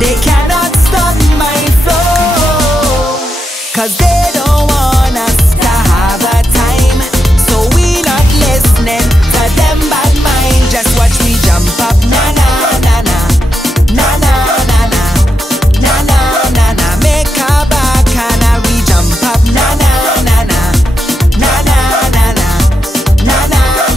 They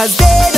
Cause they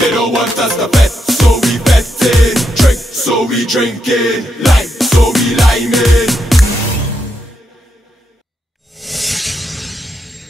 They don't want us to fete, so we feting. Drink, so we drinking. Lime, so we liming.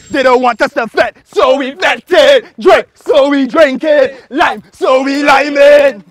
They don't want us to fete, so we feting. Drink, so we drinking. Lime, so we liming.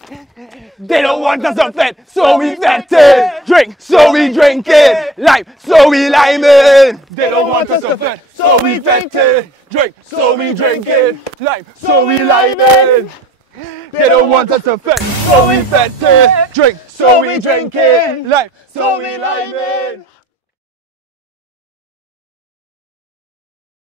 They don't want us to fete, so we feting. Drink, so we drinking. Lime, so we liming. They don't want us to fete, so we feting. Drink, so we drinking. Lime, so we liming. They don't want us to fete, so we fed it. Drink, so we drink it. Life, so we live it.